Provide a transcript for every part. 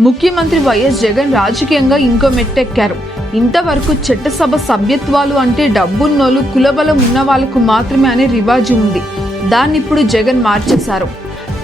ముఖ్యమంత్రి వైఎస్ జగన్ రాజకీయంగా ఇంకో మెట్టెక్కారు. ఇంతవరకు చట్టసభ సభ్యత్వాలు అంటే డబ్బున్నోళ్ళు కులబలం ఉన్న వాళ్ళకు మాత్రమే అనే రివాజు ఉంది. దాన్ని ఇప్పుడు జగన్ మార్చేశారు.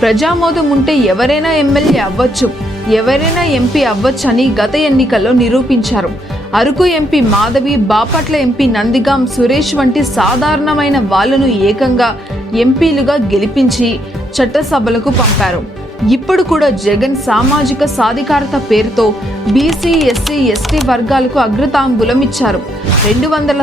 ప్రజామోదం ఉంటే ఎవరైనా ఎమ్మెల్యే అవ్వచ్చు ఎవరైనా ఎంపీ అవ్వచ్చని గత ఎన్నికల్లో నిరూపించారు. అరకు ఎంపీ మాధవి బాపట్ల ఎంపీ నందిగాం సురేష్ వంటి సాధారణమైన వాళ్ళను ఏకంగా ఎంపీలుగా గెలిపించి చట్టసభలకు పంపారు. ఇప్పుడు కూడా జగన్ సామాజిక సాధికారత పేరుతో బీసీ ఎస్సీ ఎస్టీ వర్గాలకు అగ్రతాంబులం ఇచ్చారు. రెండు వందల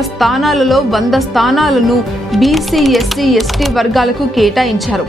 స్థానాలలో వంద స్థానాలను బీసీ ఎస్సీ ఎస్టీ వర్గాలకు కేటాయించారు.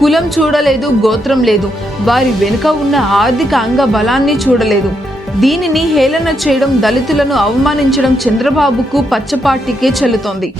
కులం చూడలేదు గోత్రం లేదు. వారి వెనుక ఉన్న ఆర్థిక అంగ బలాన్ని చూడలేదు. దీనిని హేళన చేయడం దళితులను అవమానించడం చంద్రబాబుకు పచ్చపాటికే చెల్లుతోంది.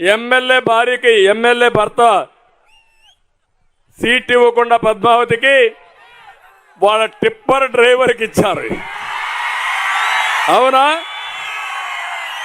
ఎమ్మెల్యే భార్యకి ఎమ్మెల్యే భర్త సీట్ ఇవ్వకుండా పద్మావతికి వాళ్ళ టిప్పర్ డ్రైవర్కి ఇచ్చారు. అవునా?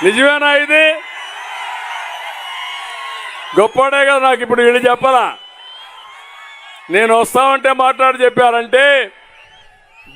నిజమేనా ఇది? గొప్పడే కదా నాకు ఇప్పుడు వీళ్ళు చెప్పాలా? నేను వస్తామంటే మాట్లాడి చెప్పారంటే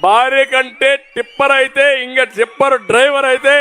భార్య కంటే టిప్పర్ అయితే ఇంకా టిప్పర్ డ్రైవర్ అయితే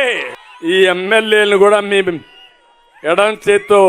ఈ ఎమ్మెల్యేలను కూడా మీ ఎడం చేత్తో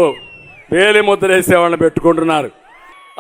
వేలి ముద్ర వేసేవాళ్ళని పెట్టుకుంటున్నారు.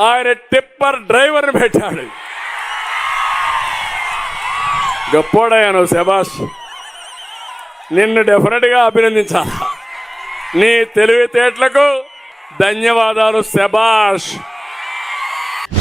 ఆయన టిప్పర్ డ్రైవర్ని పెట్టాడు. గొప్పోడయ్యాను శబాష్ నిన్ను డెఫినెట్గా అభినందించాలి. నీ తెలివితేటలకు ధన్యవాదాలు శబాష్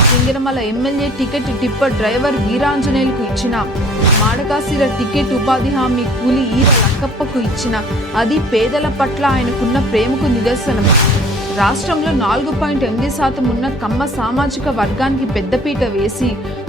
Singanamala MLA ticket tipper driver వీరాంజనేయులకు ఇచ్చిన మాడకాసిర టికెట్ ఉపాధి హామీ కూలి ఈర లక్కప్పకు ఇచ్చిన అది పేదల పట్ల ఆయనకున్న ప్రేమకు నిదర్శనం. రాష్ట్రంలో నాలుగు పాయింట్ ఎనిమిది శాతం ఉన్న కమ్మ సామాజిక వర్గానికి పెద్దపీట వేసి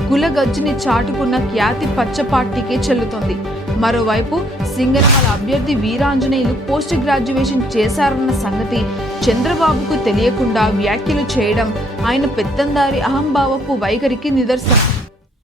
కులగజ్జిని చాటుకున్న ఖ్యాతి పచ్చ పార్టీకే చెల్లుతోంది. మరోవైపు సింగనమల అభ్యర్థి వీరాంజనేయులు పోస్ట్ గ్రాడ్యుయేషన్ చేశారన్న సంగతి చంద్రబాబుకు తెలియకుండా వ్యాఖ్యలు చేయడం ఆయన పెత్తందారి అహంభావపు వైఖరికి నిదర్శనం.